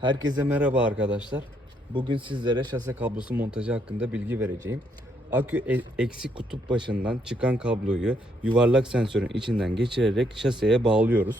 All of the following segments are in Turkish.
Herkese merhaba arkadaşlar. Bugün sizlere şase kablosu montajı hakkında bilgi vereceğim. Akü e- eksik kutup başından çıkan kabloyu yuvarlak sensörün içinden geçirerek şaseye bağlıyoruz.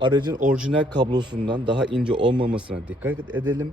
Aracın orijinal kablosundan daha ince olmamasına dikkat edelim.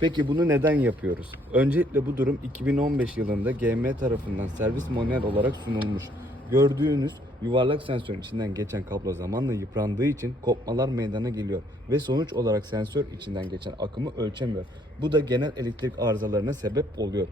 Peki bunu neden yapıyoruz? Öncelikle bu durum 2015 yılında GM tarafından servis manuel olarak sunulmuş. Gördüğünüz yuvarlak sensörün içinden geçen kablo zamanla yıprandığı için kopmalar meydana geliyor ve sonuç olarak sensör içinden geçen akımı ölçemiyor. Bu da genel elektrik arızalarına sebep oluyor.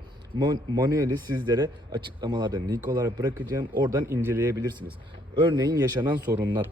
Manueli sizlere açıklamalarda link olarak bırakacağım. Oradan inceleyebilirsiniz. Örneğin yaşanan sorunlar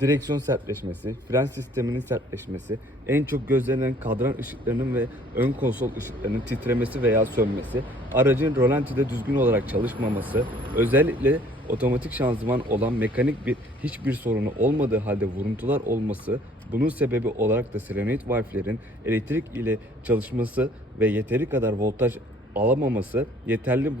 direksiyon sertleşmesi, fren sisteminin sertleşmesi, en çok gözlenen kadran ışıklarının ve ön konsol ışıklarının titremesi veya sönmesi, aracın rolantide düzgün olarak çalışmaması, özellikle otomatik şanzıman olan mekanik bir hiçbir sorunu olmadığı halde vuruntular olması, bunun sebebi olarak da solenoid valflerin elektrik ile çalışması ve yeteri kadar voltaj alamaması, yeterli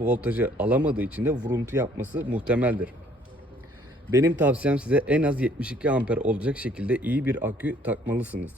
voltajı alamadığı için de vuruntu yapması muhtemeldir. Benim tavsiyem size en az 72 amper olacak şekilde iyi bir akü takmalısınız.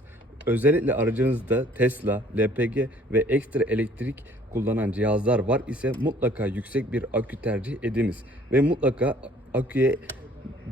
Özellikle aracınızda Tesla, LPG ve ekstra elektrik kullanan cihazlar var ise mutlaka yüksek bir akü tercih ediniz ve mutlaka aküye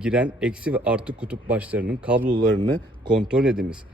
giren eksi ve artı kutup başlarının kablolarını kontrol ediniz.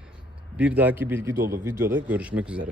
Bir dahaki bilgi dolu videoda görüşmek üzere.